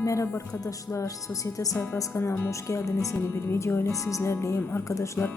Merhaba arkadaşlar, Sosyete Sayfası kanalıma hoş geldiniz. Yeni bir video ile sizlerleyim arkadaşlar.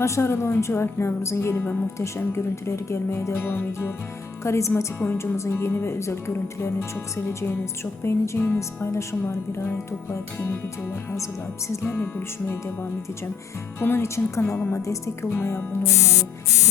Başarılı oyuncu Alp Navruz'un yeni ve muhteşem görüntüleri gelmeye devam ediyor. Karizmatik oyuncumuzun yeni ve özel görüntülerini çok seveceğiniz, çok beğeneceğiniz paylaşımlar bir araya toplayıp yeni videolar hazırlayıp sizlerle görüşmeye devam edeceğim. Bunun için kanalıma destek olmayı, abone olmayı,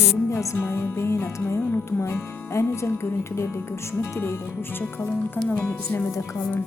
yorum yazmayı, beğen atmayı unutmayın. En özel görüntülerle görüşmek dileğiyle. Hoşça kalın. Kanalımı izlemede kalın.